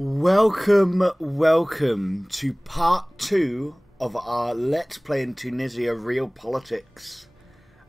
Welcome, welcome to part two of our Let's Play in Tunisia Realpolitiks.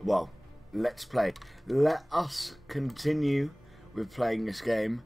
Well, let's play. Let us continue with playing this game.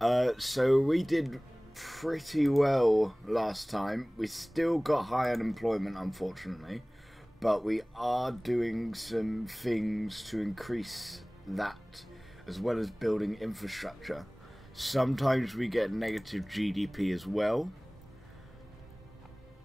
Uh, so we did pretty well last time. We still got high unemployment, unfortunately, but we are doing some things to increase that, as well as building infrastructure. Sometimes we get negative GDP as well,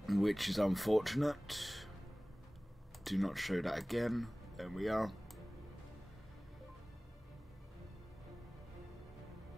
which is unfortunate. Do not show that again. There we are.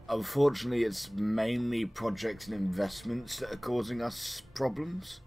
Unfortunately, it's mainly projects and investments that are causing us problems.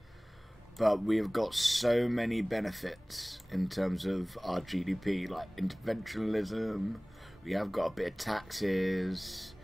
But we have got so many benefits in terms of our GDP, like interventionism. We have got a bit of taxes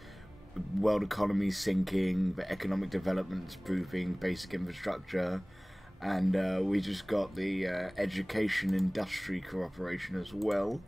world economy sinking, the economic development's improving, basic infrastructure, and uh, we just got the uh, education industry cooperation as well,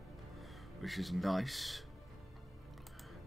which is nice.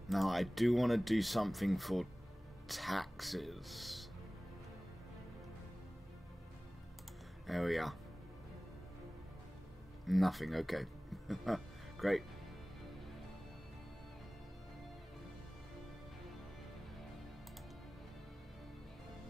Now, I do want to do something for taxes. There we are. Nothing, okay. Great.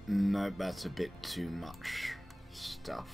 No, that's a bit too much stuff.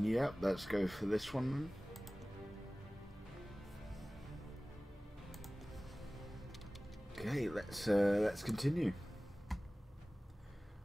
Yep, let's go for this one. Okay, let's uh, let's continue.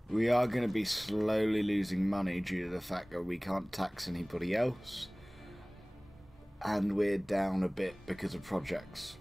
We are going to be slowly losing money due to the fact that we can't tax anybody else and we're down a bit because of projects.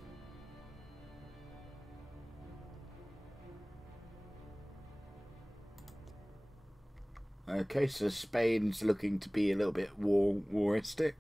Okay, so Spain's looking to be a little bit war waristic.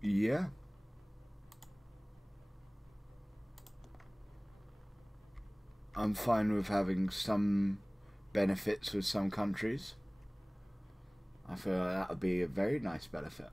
Yeah. I'm fine with having some benefits with some countries. I feel like that would be a very nice benefit.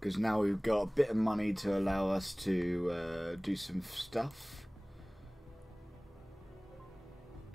Because now we've got a bit of money to allow us to uh, do some stuff.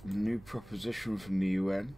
New proposition from the UN.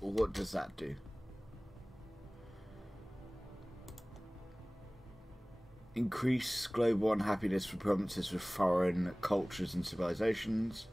What does that do? Increase global unhappiness for provinces with foreign cultures and civilizations.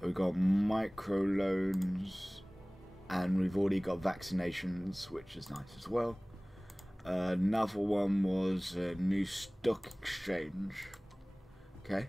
We've got micro loans, and we've already got vaccinations, which is nice as well. Uh, another one was a new stock exchange. Okay.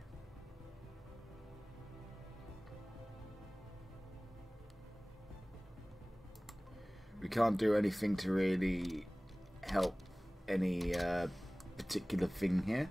Can't do anything to really help any uh, particular thing here.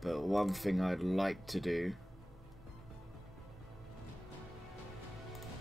But one thing I'd like to do...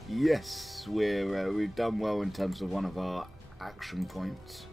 Yes, we're, uh, we've done well in terms of one of our action points.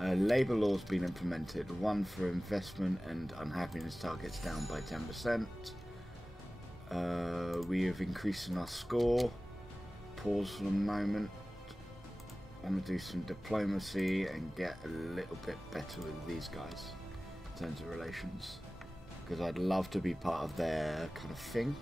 Uh, labour law's been implemented. One for investment and unhappiness targets down by 10%. Uh, we have increased in our score. Pause for a moment. I'm to do some diplomacy and get a little bit better with these guys in terms of relations. Because I'd love to be part of their kind of thing.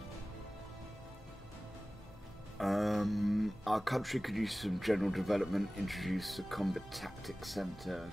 Um, our country could use some general development, introduce a combat tactics center.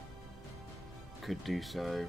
Could do so.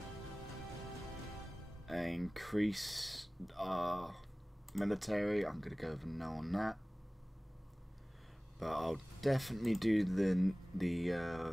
Increase our military. I'm going to go with no on that. But I'll definitely do the the uh,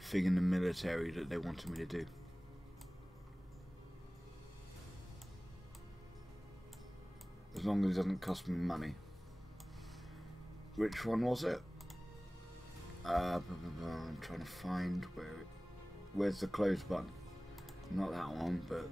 thing in the military that they wanted me to do. As long as it doesn't cost me money. Which one was it? Uh, I'm trying to find where. where's the close button? Not that one, but.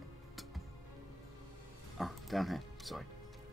Ah, down here. Sorry.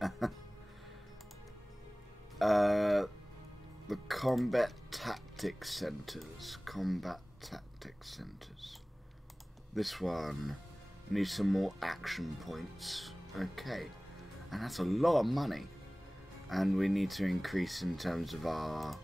uh, The combat tactics centers. Combat tactics centers. This one needs some more action points. Okay. And that's a lot of money. And we need to increase in terms of our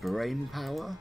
brain power.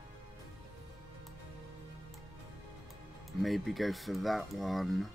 Maybe go for that one.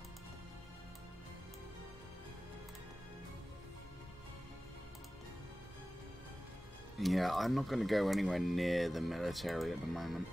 Yeah, I'm not going to go anywhere near the military at the moment.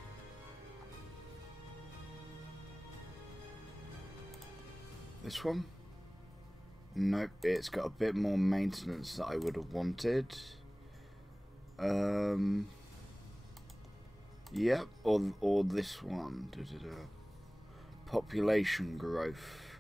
This one? Nope, it's got a bit more maintenance that I would have wanted. Um, yep, or, or this one. Da -da -da. Population growth.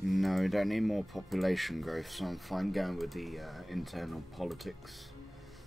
No, don't need more population growth, so I'm fine going with the uh, internal politics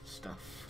stuff.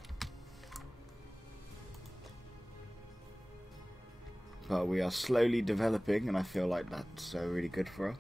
But we are slowly developing, and I feel like that's uh, really good for us.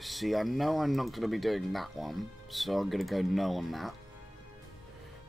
See, I know I'm not going to be doing that one, so I'm going to go no on that.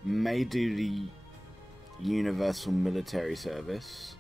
May do the Universal Military Service.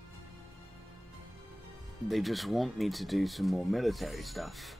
They just want me to do some more military stuff.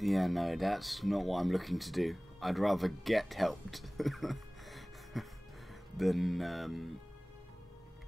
Yeah, no, that's not what I'm looking to do. I'd rather get helped than um,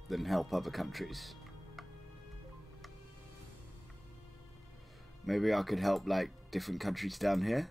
than help other countries. Maybe I could help like different countries down here.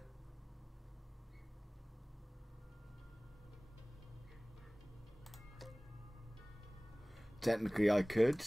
Technically, I could.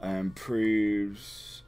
Um, proves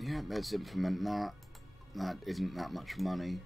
Yeah, let's implement that. That isn't that much money.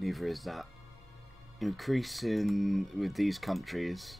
Neither is that. Increasing with these countries.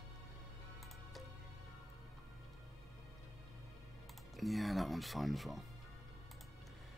Yeah, that one's fine as well.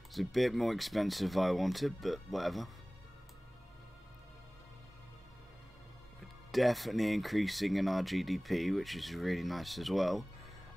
It's a bit more expensive I wanted, but whatever. Definitely increasing in our GDP, which is really nice as well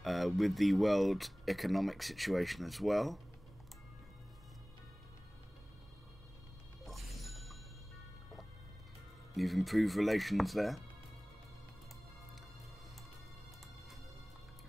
uh, with the world economic situation as well. You've improved relations there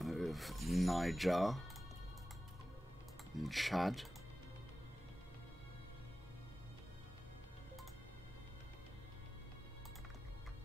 with Niger and Chad.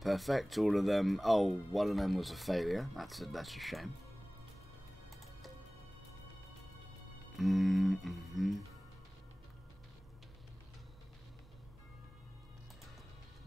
Perfect. All of them. Oh, one of them was a failure. That's a that's a shame.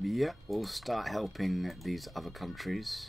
Yeah, we'll start helping these other countries.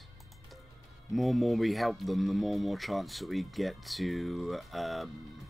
More and more we help them, the more and more chance that we get to um,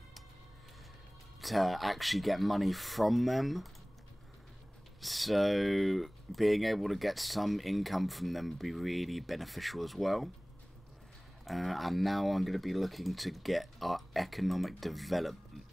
to actually get money from them. So being able to get some income from them would be really beneficial as well. Uh, and now I'm going to be looking to get our economic development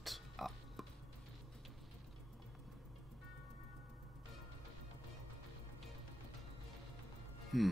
Hmm.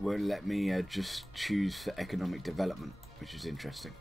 Won't let me uh, just choose for economic development, which is interesting.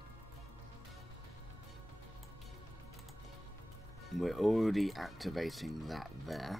We're already activating that there.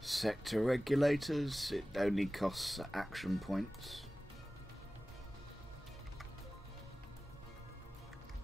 Sector regulators, it only costs action points.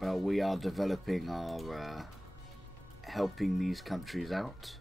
Well, we are developing our, uh, helping these countries out.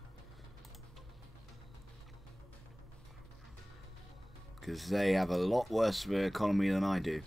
Because they have a lot worse of an economy than I do.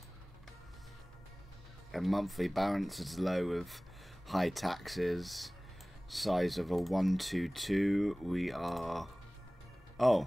A monthly balance is low with high taxes, size of a 122. We are Oh.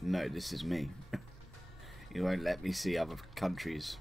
No, this is me. you won't let me see other countries.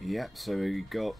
Yep, so we got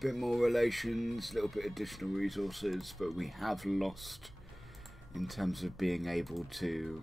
bit more relations, a little bit additional resources, but we have lost in terms of being able to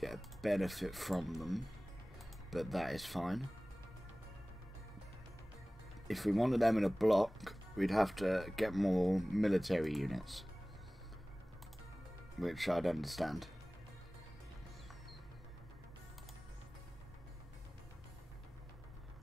get a benefit from them, but that is fine. If we wanted them in a block, we'd have to get more military units, which I'd understand.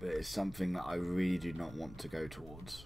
But it's something that I really do not want to go towards.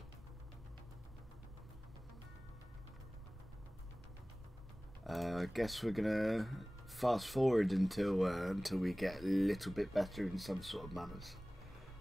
Uh, I guess we're gonna fast forward until uh, until we get a little bit better in some sort of manners.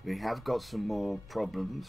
We have got some more problems.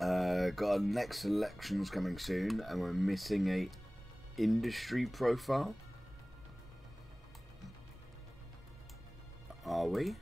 Uh, got our next elections coming soon, and we're missing a industry profile. Are we?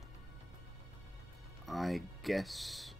I guess.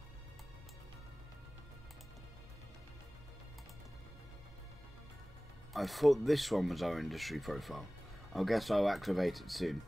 I thought this one was our industry profile. I guess I'll activate it soon.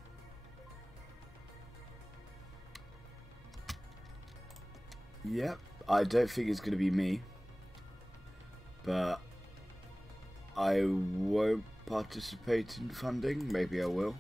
Yep, I don't think it's going to be me. But I won't participate in funding. Maybe I will.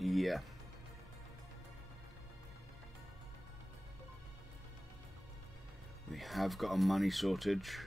Yeah. We have got a money shortage.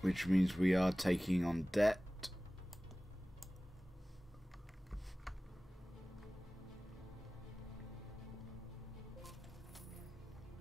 Which means we are taking on debt.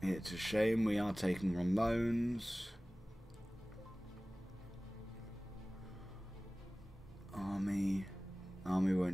It's a shame we are taking on loans.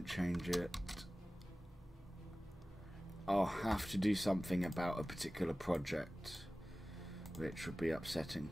Won't change it. I'll have to do something about a particular project, which would be upsetting.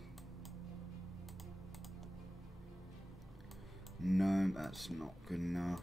No, that's not good enough.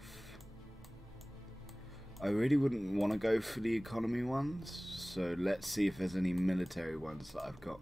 I really wouldn't want to go for the economy ones, so let's see if there's any military ones that I've got.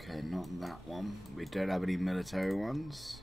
Okay, not that one. We don't have any military ones.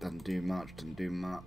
Doesn't do much, doesn't do much.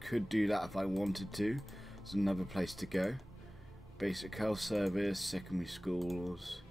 Could do that if I wanted to. There's another place to go. Basic health service, secondary schools.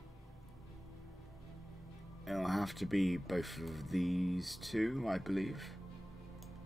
It'll have to be both of these two, I believe.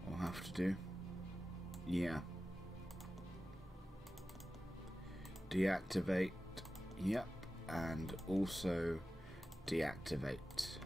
I'll have to do. Yeah. Deactivate. Yep. And also deactivate.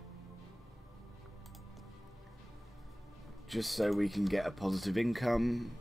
Just so we can get a positive income.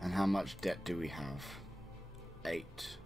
And how much debt do we have? Eight.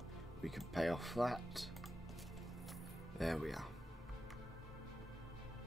We could pay off that. There we are.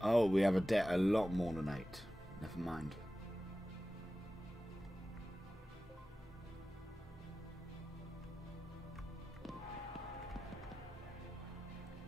Oh, we have a debt a lot more than eight. Never mind.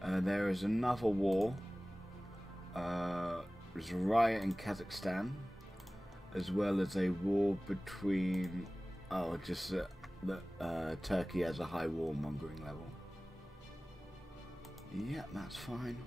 Uh, there is another war. Uh, riot in Kazakhstan, as well as a war between. Oh, just uh, that uh, Turkey has a high warmongering level. Yeah, that's fine.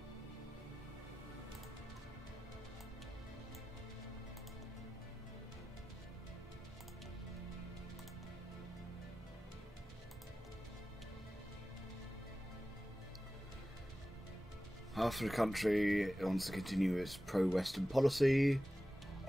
Half of the country wants to continue its pro-Western policy,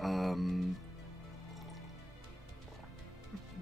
um,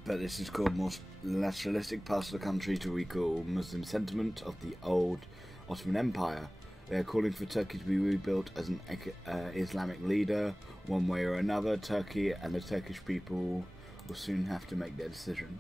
but this is called more nationalistic parts of the country to recall Muslim sentiment of the old Ottoman Empire. They are calling for Turkey to be rebuilt as an uh, Islamic leader, one way or another. Turkey and the Turkish people will soon have to make their decision.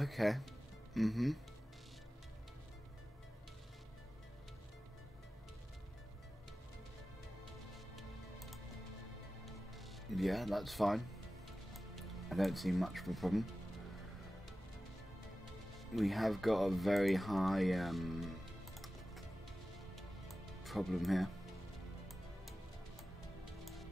Okay. Mm-hmm. Yeah, that's fine. I don't see much of a problem. we have got a very high um, problem here.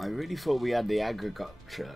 I really thought we had the agriculture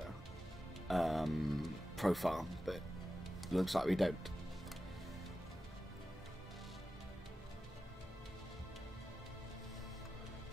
um, profile, but looks like we don't.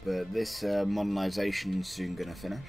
But this uh, modernization is soon going to finish.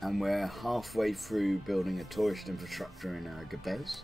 And we're halfway through building a tourist infrastructure in uh, Gabes.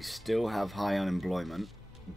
We still have high unemployment,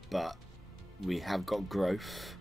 but we have got growth.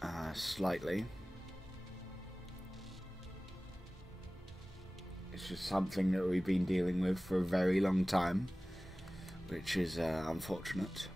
Uh, slightly. It's just something that we've been dealing with for a very long time, which is uh, unfortunate.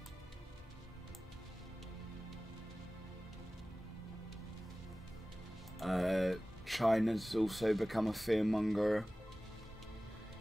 Uh, China's also become a fearmonger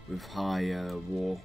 with high war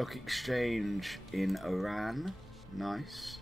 Stock exchange in Iran. Nice.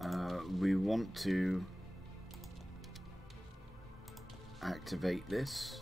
Uh, we want to activate this.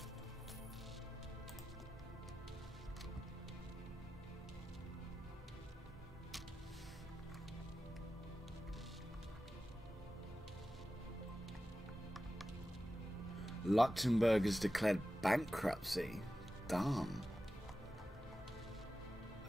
Luxembourg has declared bankruptcy. Damn.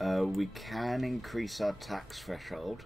Uh, we can increase our tax threshold.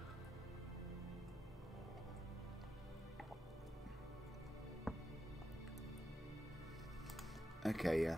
Okay, yeah.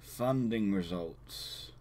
Funding results.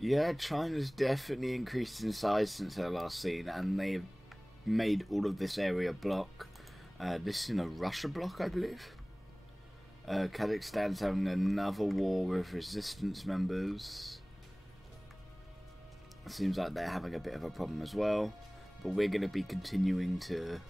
Yeah, China's definitely increased in size since our last scene, and they've made all of this area block. Uh, this is in a Russia block, I believe. Uh, Kazakhstan's having another war with resistance members. Seems like they're having a bit of a problem as well. But we're going to be continuing to...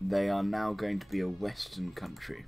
They are now going to be a western country.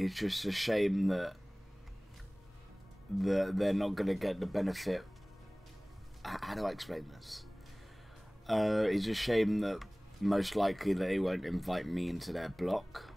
It's just a shame that that they're not going to get the benefit. How do I explain this? Uh, it's a shame that most likely they won't invite me into their block.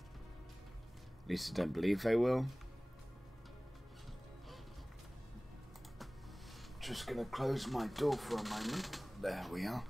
At least I don't believe they will. Just gonna close my door for a moment. There we are.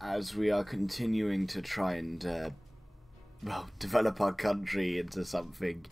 As we are continuing to try and uh, well, develop our country into something,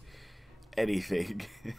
anything.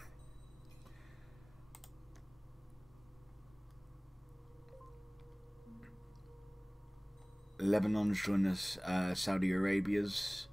Lebanon's joined us, uh, Saudi Arabia's.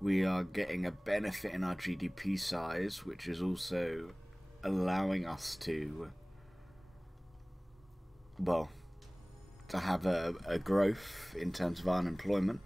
We are getting a benefit in our GDP size, which is also allowing us to, well, to have a, a growth in terms of our unemployment.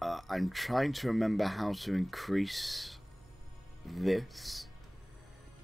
Uh, I'm trying to remember how to increase this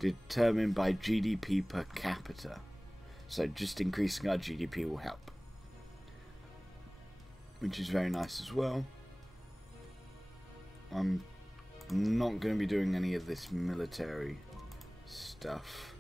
determined by GDP per capita. So just increasing our GDP will help. Which is very nice as well. I'm not going to be doing any of this military stuff.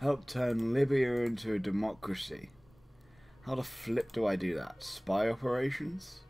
Help turn Libya into a democracy. How the flip do I do that? Spy operations?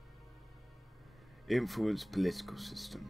Influence political system.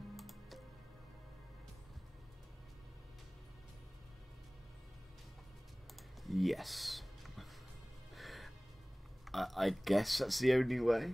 Yes. I, I guess that's the only way.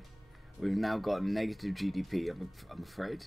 We've now got negative GDP, I'm, I'm afraid.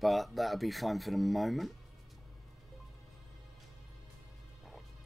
But that'll be fine for the moment.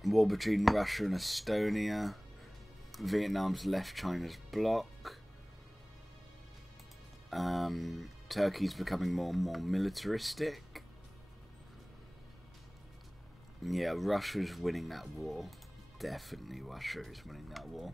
War between Russia and Estonia. Vietnam's left China's block. Um, Turkey's becoming more and more militaristic. Yeah, Russia's winning that war. Definitely Russia is winning that war.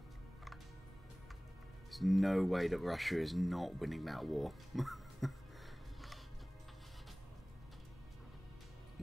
There's no way that Russia is not winning that war.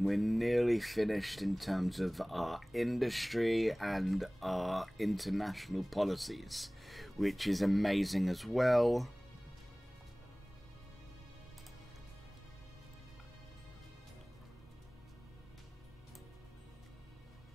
We're nearly finished in terms of our industry and our international policies, which is amazing as well.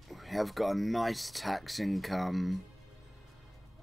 We have got a nice tax income,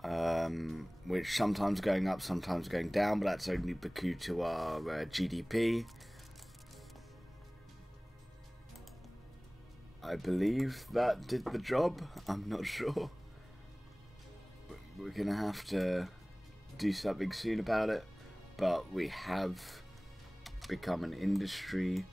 um, which sometimes going up, sometimes going down, but that's only due to our uh, GDP. I believe that did the job. I'm not sure. We're going to have to do something soon about it, but we have become an industry.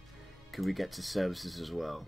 Can we get to services as well?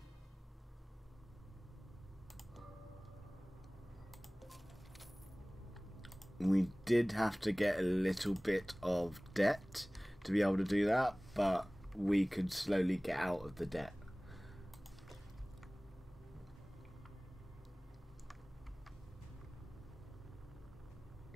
we did have to get a little bit of debt to be able to do that, but we could slowly get out of the debt.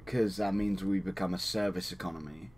Because that means we become a service economy,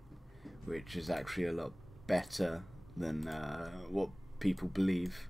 which is actually a lot better than uh, what people believe.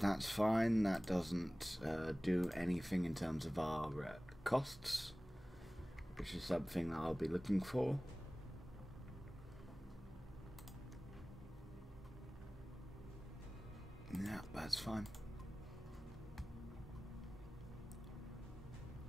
that's fine. That doesn't uh, do anything in terms of our uh, costs, which is something that I'll be looking for. Yeah, that's fine.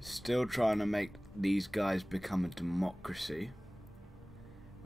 Still trying to make these guys become a democracy.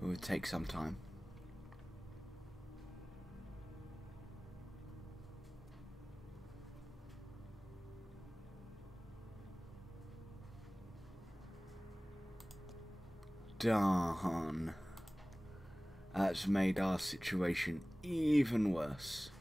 It would take some time. Darn. That's made our situation even worse.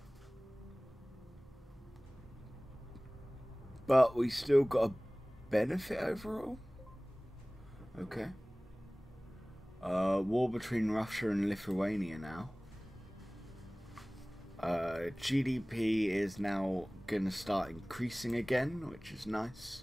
But we still got a benefit overall. Okay. Uh, war between Russia and Lithuania now. Uh, GDP is now going to start increasing again, which is nice.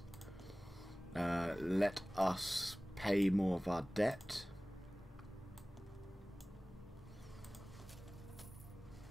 Uh, let us pay more of our debt.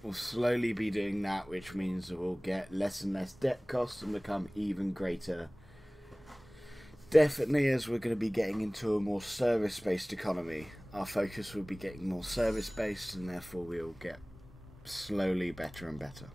We'll slowly be doing that, which means we'll get less and less debt costs and become even greater. Definitely, as we're going to be getting into a more service based economy, our focus will be getting more service based, and therefore we'll get slowly better and better.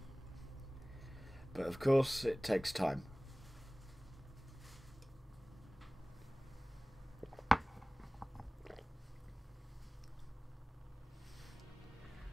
But of course, it takes time.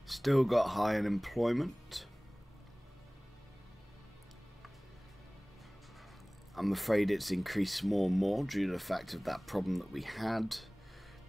Still got high unemployment. I'm afraid it's increased more and more due to the fact of that problem that we had.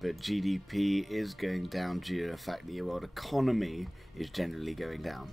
But GDP is going down due to the fact that the world economy is generally going down.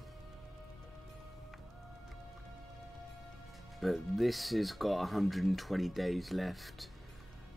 But this has got 120 days left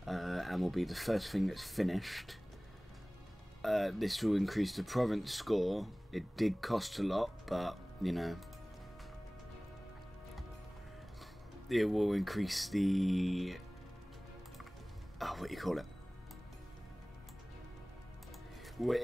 uh, and will be the first thing that's finished uh, this will increase the province score. It did cost a lot, but you know, it will increase the oh, what you call it?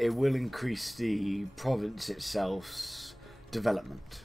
It will increase the province itself's development.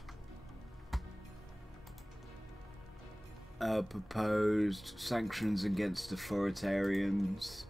Uh, proposed sanctions against authoritarians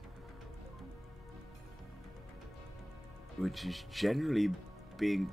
which is generally being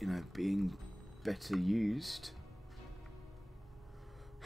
you know being better used.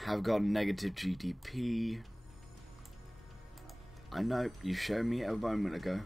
Have got negative GDP I know you showed me a moment ago.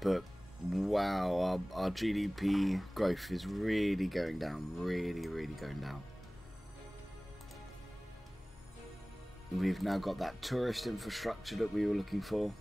But wow our, our GDP growth is really going down really really going down. We've now got that tourist infrastructure that we were looking for.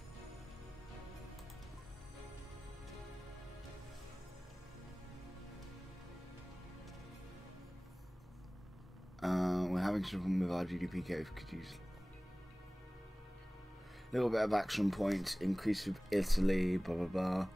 With our GDP curve could use a little bit of action points, increase with Italy, blah blah blah.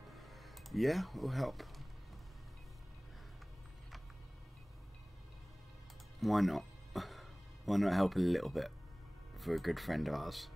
Yeah, will help. Why not? Why not help a little bit for a good friend of ours?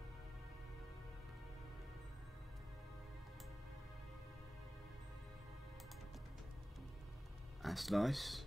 That's nice.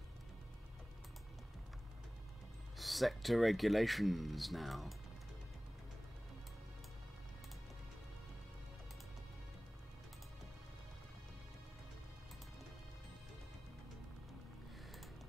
Sector regulations now.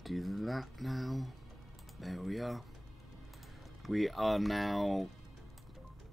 Do that now. There we are. We are now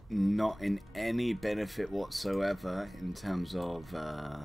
not in any benefit whatsoever in terms of uh,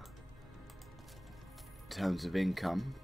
terms of income.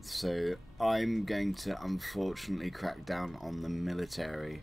So I'm going to unfortunately crack down on the military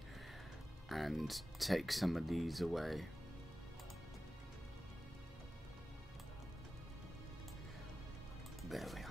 and take some of these away. There we are.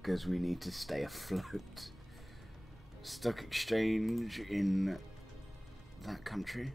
Because we need to stay afloat. Stock exchange in that country.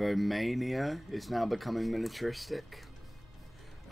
Romania is now becoming militaristic.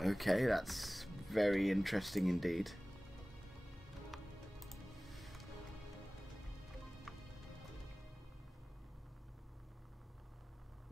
Okay, that's very interesting indeed.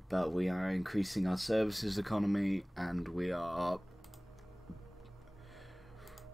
But we are increasing our services economy and we are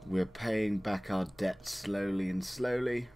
we're paying back our debt slowly and slowly.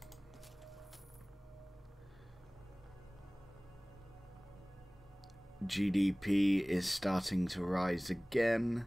GDP is starting to rise again.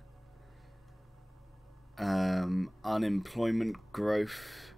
Um, unemployment growth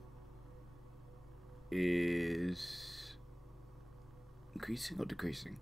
is increasing or decreasing?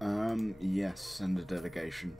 Um, yes, send a delegation.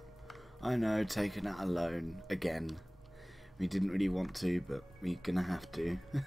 I know, taking it alone again. We didn't really want to, but we're gonna have to.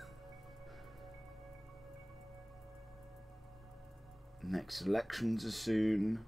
Next elections are soon.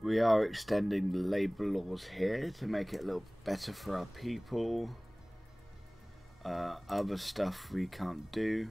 We are extending the labour laws here to make it a little better for our people. Uh, other stuff we can't do.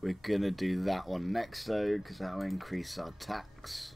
We're going to do that one next though, because that will increase our tax.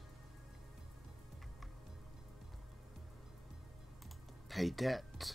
Pay debt.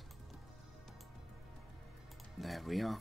There we are.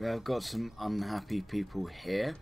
We've got some unhappy people here.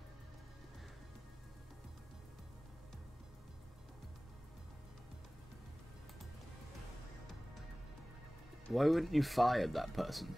Why wouldn't you fire that person?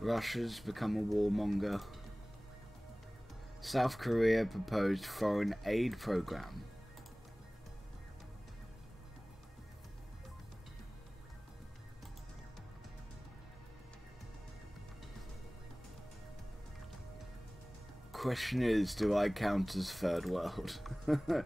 Russia's become a warmonger. South Korea proposed foreign aid program. Question is, do I count as third world?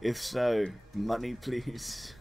if so, money please.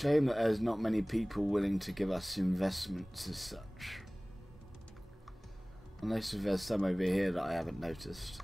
Shame that there's not many people willing to give us investments as such. Unless if there's some over here that I haven't noticed.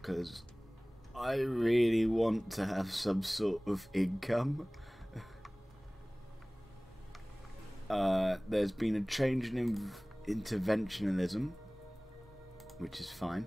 Because I really want to have some sort of income. uh, there's been a change in interventionism, which is fine.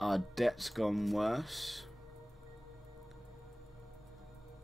Our debt's gone worse.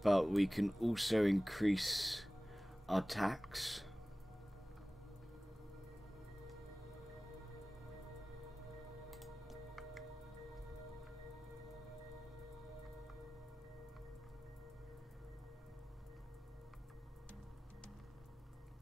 But we can also increase our tax.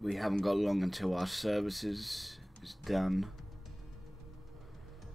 we haven't got long until our services is done.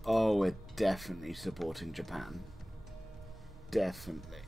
Oh, we're definitely supporting Japan. Definitely.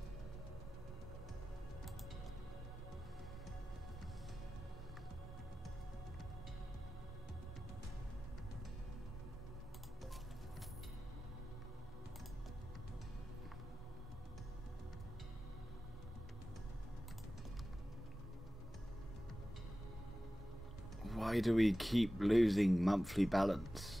Why do we keep losing monthly balance?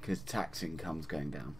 Because tax income's going down.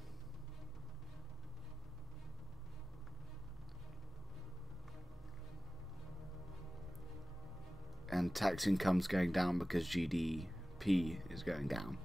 And tax income's going down because GDP is going down.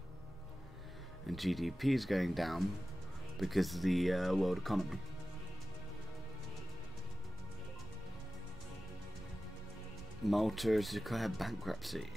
And GDP is going down because of the uh, world economy. Malta has declared bankruptcy.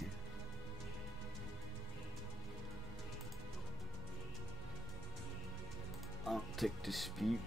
Arctic dispute.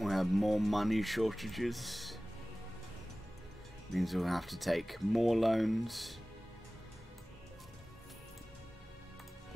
We have more money shortages means we'll have to take more loans.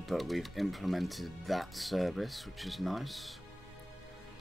But we've implemented that service, which is nice.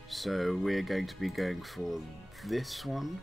So we're going to be going for this one,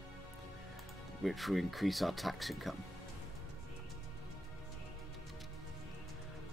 which will increase our tax income.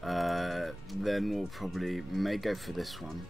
Uh, then we'll probably may go for this one.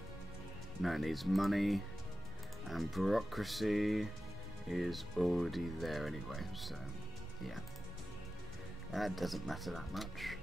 No, it needs money and bureaucracy is already there anyway, so yeah. That doesn't matter that much.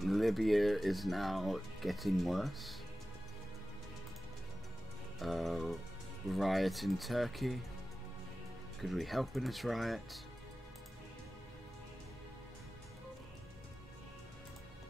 Libya is now getting worse. Uh, riot in Turkey. Could we help in this riot?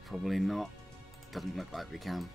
Probably not. Doesn't look like we can.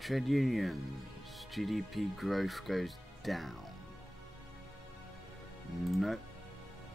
Trade unions. GDP growth goes down. Nope.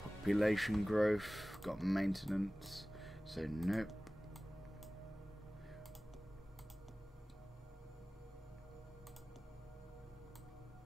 Population growth. Got maintenance. So nope.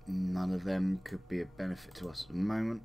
None of them could be a benefit to us at the moment.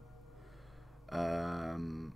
Um,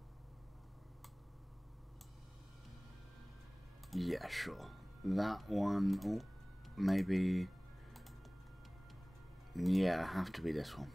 Yeah, sure. That one, oh, maybe... Yeah, have to be this one.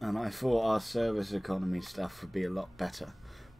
And I thought our service economy stuff would be a lot better.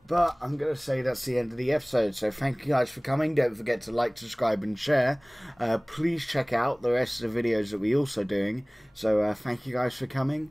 But I'm going to say that's the end of the episode. So thank you guys for coming. Don't forget to like, subscribe, and share. Uh, please check out the rest of the videos that we're also doing. So uh, thank you guys for coming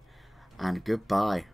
and goodbye.